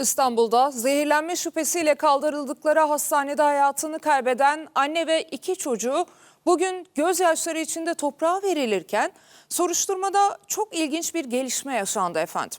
İstanbul'da zehirlenme şüphesiyle kaldırıldıkları hastanede hayatını kaybeden anne ve iki çocuğu bugün gözyaşları içinde toprağa verilirken soruşturmada çok ilginç bir gelişme yaşandı efendim.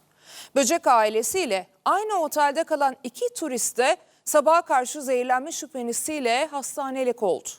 Böcek ailesiyle aynı otelde kalan iki turist de sabaha karşı zehirlenme şüphelisiyle hastanelik oldu.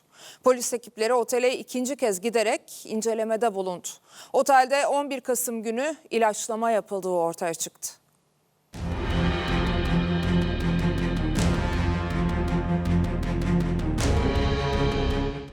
Polis ekipleri otele ikinci kez giderek incelemede bulundu. Otelde 11 Kasım günü ilaçlama yapıldığı ortaya çıktı.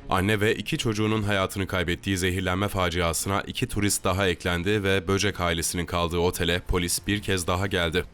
Anne ve iki çocuğunun hayatını kaybettiği zehirlenme faciasına iki turist daha eklendi ve Böcek ailesinin kaldığı otele polis bir kez daha geldi.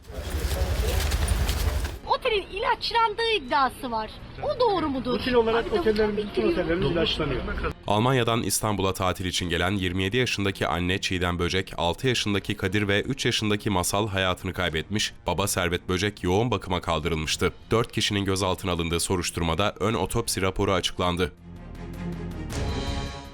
Otelin ilaçlandığı iddiası var. O doğru mudur? Rutin olarak Abi otellerimiz, bütün otellerimiz ilaçlanıyor. Almanya'dan İstanbul'a tatil için gelen 27 yaşındaki anne Çiğdem Böcek, 6 yaşındaki Kadir ve 3 yaşındaki Masal hayatını kaybetmiş, baba Servet Böcek yoğun bakıma kaldırılmıştı. 4 kişinin gözaltına alındığı soruşturmada ön otopsi raporu açıklandı.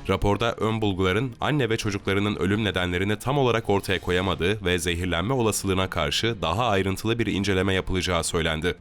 Raporda ön bulguların anne ve çocuklarının ölüm nedenlerini tam olarak ortaya koyamadığı ve zehirlenme olasılığına karşı daha ayrıntılı bir inceleme yapılacağı söylendi.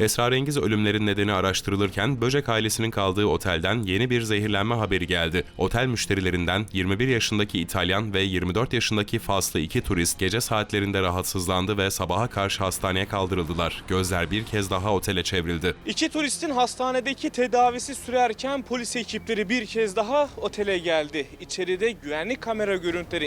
Esrarengiz ölümlerin nedeni araştırılırken Böcek ailesinin kaldığı otelden yeni bir zehirlenme haberi geldi. Otel müşterilerinden 21 yaşındaki İtalyan ve 24 yaşındaki Faslı iki turist gece saatlerinde rahatsızlandı ve sabaha karşı hastaneye kaldırıldılar. Gözler bir kez daha otele çevrildi. İki turistin hastanedeki tedavisi sürerken polis ekipleri bir kez daha otele geldi. İçeride güvenlik kamera görüntüleri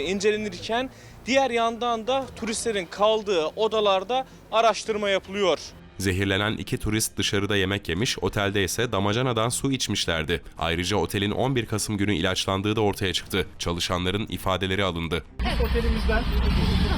incelenirken diğer yandan da turistlerin kaldığı odalarda araştırma yapılıyor. Zehirlenen iki turist dışarıda yemek yemiş, otelde ise damacanadan su içmişlerdi. Ayrıca otelin 11 Kasım günü ilaçlandığı da ortaya çıktı. Çalışanların ifadeleri alındı. Otelimizden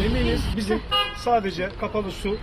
eminiz bizim sadece kapalı su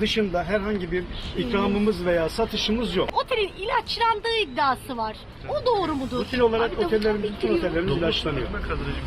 dışında herhangi bir ikramımız veya satışımız yok. Otelin ilaçlandığı iddiası var. O doğru mudur? Rutin olarak Abi otellerimiz, bütün otellerimiz ilaçlanıyor.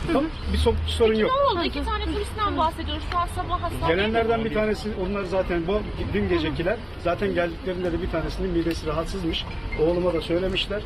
Tamam, bir so- sorun yok. Ne oldu? İki tane turistten bahsediyoruz. Şu an sabah hastaneye Gelenlerden bir tanesi, onlar zaten bu dün gecekiler. Zaten geldiklerinde de bir tanesinin midesi rahatsızmış. Oğluma da söylemişler.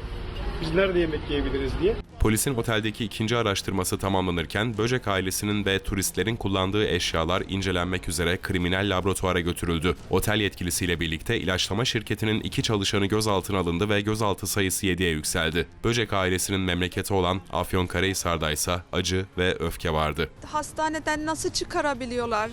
Biz nerede yemek yiyebiliriz diye. Polisin oteldeki ikinci araştırması tamamlanırken Böcek ailesinin ve turistlerin kullandığı eşyalar incelenmek üzere kriminal laboratuvara götürüldü. Otel yetkilisiyle birlikte ilaçlama şirketinin iki çalışanı gözaltına alındı ve gözaltı sayısı 7'ye yükseldi. Böcek ailesinin memleketi olan Afyonkarahisar'da ise acı ve öfke vardı. hastaneden nasıl çıkarabiliyorlar?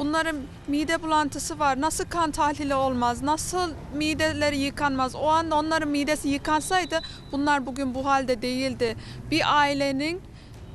Bunların mide bulantısı var. Nasıl kan tahlili olmaz? Nasıl mideleri yıkanmaz? O anda onların midesi yıkansaydı bunlar bugün bu halde değildi. Bir ailenin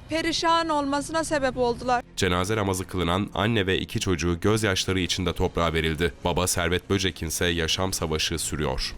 perişan olmasına sebep oldular. Cenaze namazı kılınan anne ve iki çocuğu gözyaşları içinde toprağa verildi. Baba Servet Böcek'in ise yaşam savaşı sürüyor.